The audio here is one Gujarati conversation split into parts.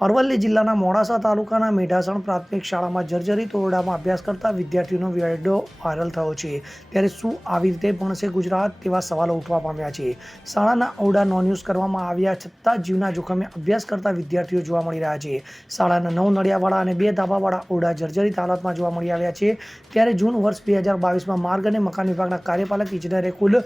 અરવલ્લી જિલ્લાના મોડાસા તાલુકાના મેઢાસણ પ્રાથમિક શાળામાં જર્જરિત ઓરડામાં અભ્યાસ કરતા વિદ્યાર્થીઓનો વીડિયો વાયરલ થયો છે. ત્યારે શું આવી રીતે ભણશે ગુજરાત તેવા સવાલો ઉઠવા પામ્યા છે. શાળાના ઓરડા નોન યુઝ કરવામાં આવ્યા છતાં જીવના જોખમે અભ્યાસ કરતા વિદ્યાર્થીઓ જોવા મળી રહ્યા છે. શાળાના નવ નળિયાવાળા અને બે ધાબાવાળા ઓરડા જર્જરિત હાલતમાં જોવા મળી આવ્યા છે. ત્યારે જૂન વર્ષ બે હજાર બાવીસમાં માર્ગ અને મકાન વિભાગના કાર્યપાલક ઇજનેરે કુલ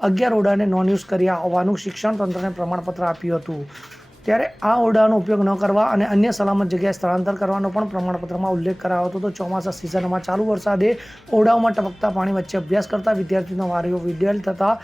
અગિયાર ઓરડાને નોન યુઝ કર્યા હોવાનું શિક્ષણ તંત્રને પ્રમાણપત્ર આપ્યું હતું. ત્યારે આ ઓરડાનો ઉપયોગ ન કરવા અને અન્ય સલામત જગ્યાએ સ્થળાંતર કરવાનો પણ પ્રમાણપત્રમાં ઉલ્લેખ કરાયો હતો. તો ચોમાસા સિઝનમાં ચાલુ વરસાદે ઓરડાઓમાં ટપકતા પાણી વચ્ચે અભ્યાસ કરતા વિદ્યાર્થીઓનો વારીઓ વીડિયો થતા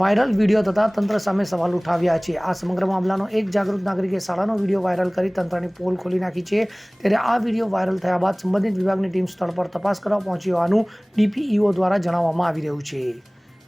વાયરલ વીડિયો થતા તંત્ર સામે સવાલ ઉઠાવ્યા છે. આ સમગ્ર મામલાનો એક જાગૃત નાગરિકે શાળાનો વીડિયો વાયરલ કરી તંત્રની પોલ ખોલી નાખી છે. ત્યારે આ વીડિયો વાયરલ થયા બાદ સંબંધિત વિભાગની ટીમ સ્થળ પર તપાસ કરવા પહોંચી હોવાનું ડીપીઈઓ દ્વારા જણાવવામાં આવી રહ્યું છે.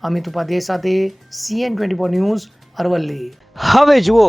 અમિત ઉપાધ્યાય સાથે CN twenty four news Aravalli. હવે જુઓ